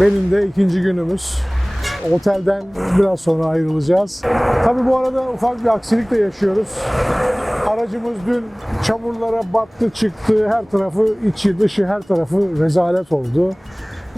Benin'de ikinci günümüz. Otelden biraz sonra ayrılacağız. Tabii bu arada ufak bir aksilik de yaşıyoruz. Aracımız dün çamurlara battı çıktı. Her tarafı içi dışı her tarafı rezalet oldu.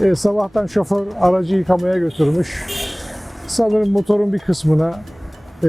E, sabahtan şoför aracı yıkamaya götürmüş. Sanırım motorun bir kısmına e,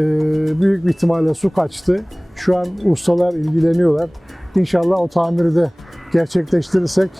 büyük bir ihtimalle su kaçtı. Şu an ustalar ilgileniyorlar. İnşallah o tamiri de gerçekleştirirsek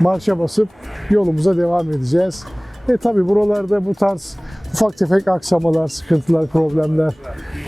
marşa basıp yolumuza devam edeceğiz. E tabi buralarda bu tarz ufak tefek aksamalar, sıkıntılar, problemler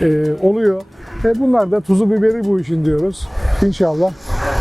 e, oluyor. E, bunlar da tuzu biberi bu işin diyoruz. İnşallah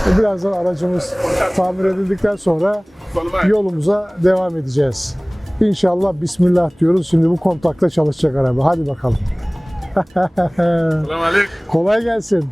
e, birazdan aracımız tamir edildikten sonra yolumuza devam edeceğiz. İnşallah Bismillah diyoruz. Şimdi bu kontakta çalışacak araba. Hadi bakalım. Kolay gelsin.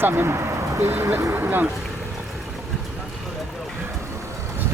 Ça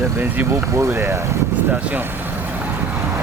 İşte benzin bu, bile yani. İstasyon.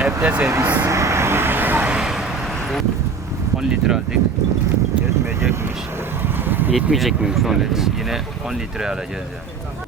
Evde servis. 10 litre aldık. Yetmeyecekmiş. Yetmeyecek miymiş 10 litre? Yine 10 litre alacağız yani.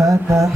Fatah.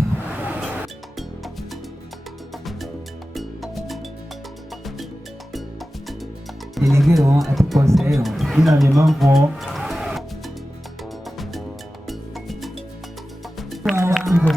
Elegeyo atukoseyo. Jina ni mambo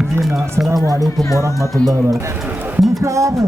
Jina, assalamu alaikum warahmatullahi wabarakatuh. Nikwamo.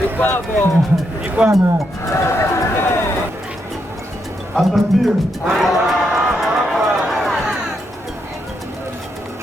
Nikwamo. Nikwamo. Atakbir. Allah.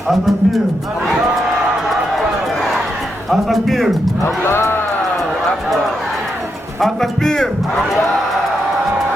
Nikwabo. Nikwabo. Atakbir. Atakbir. Atakbir.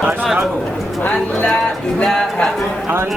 Atakbir. أن لا إله أن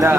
لا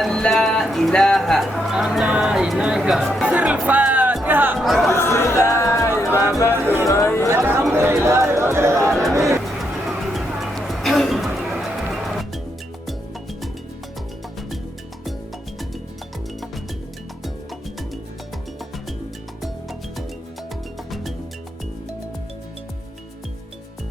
أن لا إله أن لا إله الفاتحة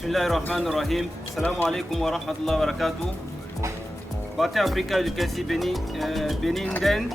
Bismillahirrahmanirrahim. Selamun Aleyküm ve Rahmetullahi ve Berekatuhu. Batı Afrika ülkesi Benin, e, Benin'den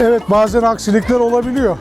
Evet bazen aksilikler olabiliyor.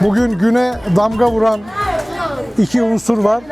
Bugün güne damga vuran iki unsur var.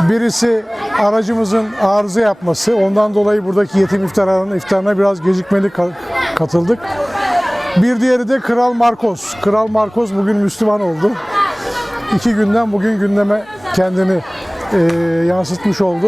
Birisi aracımızın arıza yapması. Ondan dolayı buradaki yetim iftarının iftarına biraz gecikmeli ka- katıldık. Bir diğeri de Kral Marcos. Kral Marcos bugün Müslüman oldu. İki günden bugün gündeme kendini e, yansıtmış oldu.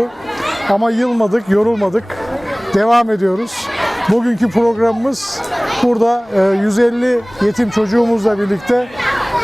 Ama yılmadık, yorulmadık. Devam ediyoruz. Bugünkü programımız burada e, 150 yetim çocuğumuzla birlikte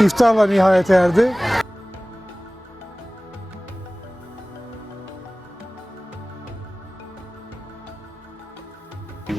iftarla nihayete erdi.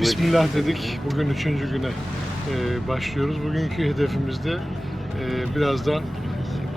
Bismillah dedik. Bugün üçüncü güne e, başlıyoruz. Bugünkü hedefimizde e, birazdan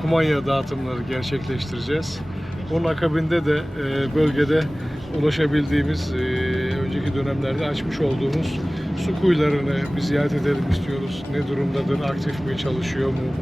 kumanya dağıtımları gerçekleştireceğiz. Onun akabinde de e, bölgede ulaşabildiğimiz, e, önceki dönemlerde açmış olduğumuz su kuyularını bir ziyaret edelim istiyoruz. Ne durumdadır, aktif mi, çalışıyor mu?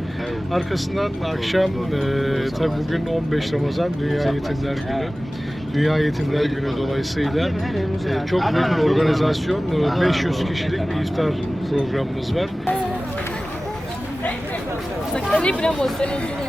Arkasından akşam, e, tabi bugün 15 Ramazan Dünya Yetimler Günü. Dünya Yetimler Günü dolayısıyla e, çok büyük bir organizasyon, e, 500 kişilik bir iftar programımız var. Sakın bile mostrando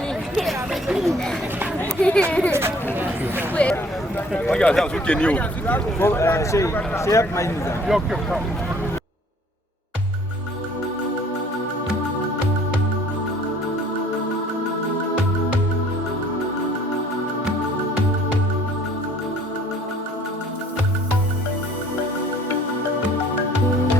Yok yok tamam.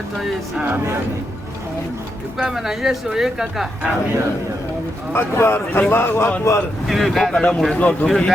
Ma to yesi Ipa mana yesu ye kaka Akbar, Allahu Akbar. O kadar mutlu oldum ki.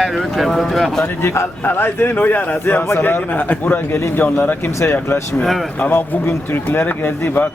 Tanıdık Alayze'nin o yarası yapmak masalar buraya gelince onlara kimse yaklaşmıyor. Ama bugün Türklere geldi bak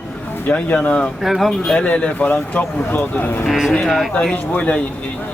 yan yana, el ele falan çok mutlu oldum. Hatta hiç böyle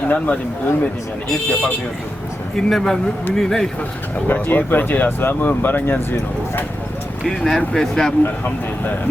inanmadım, görmedim yani ilk defa gördüm. İnnemel müminine ihvas. Kaçı kaçı aslamu baranyan zino. iri na इन नहर पे सब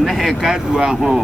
नह का दुआ हों।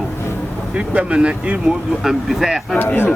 Kpama na iri modu an bisa ya hankulu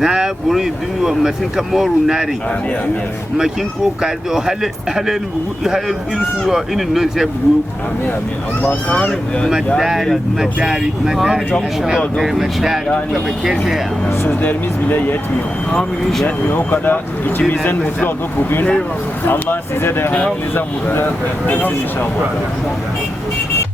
na buru dumi wa masin ka moru nari. Makin ko kari do hale hale ni bugu hale iri fuwa ini non se bugu. Madari madari madari Çok oldum. madari Yani- kaba kese ya sözlerimiz bile yetmiyor. Amin inşallah. Yetmiyor o kadar içimizden mutlu olduk bugün. Allah size de hayatınıza mutlu etsin inşallah.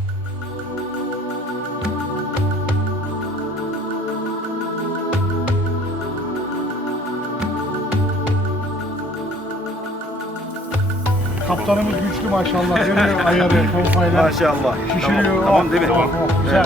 Kaptanımız güçlü maşallah. Görüyor ayarı, konfayla. Maşallah. Şişiriyor. Tamam değil mi? Tamam, tamam. Güzel.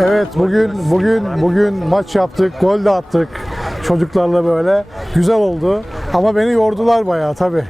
Evet bugün bugün bugün maç yaptık, gol de attık çocuklarla böyle. Güzel oldu. Ama beni yordular bayağı tabii.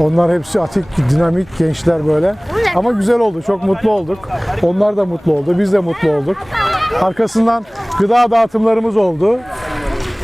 Onlar hepsi atik, dinamik gençler böyle. Ama güzel oldu. Çok mutlu olduk. Onlar da mutlu oldu. Biz de mutlu olduk. Arkasından gıda dağıtımlarımız oldu.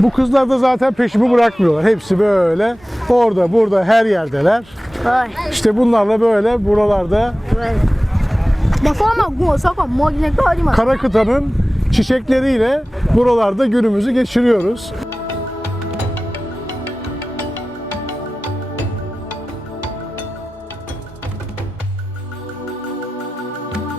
Bu kızlar da zaten peşimi bırakmıyorlar. Hepsi böyle orada, burada, her yerdeler. İşte bunlarla böyle buralarda Before I'm going, so I'm more than God. kara kıtanın çiçekleriyle buralarda günümüzü geçiriyoruz.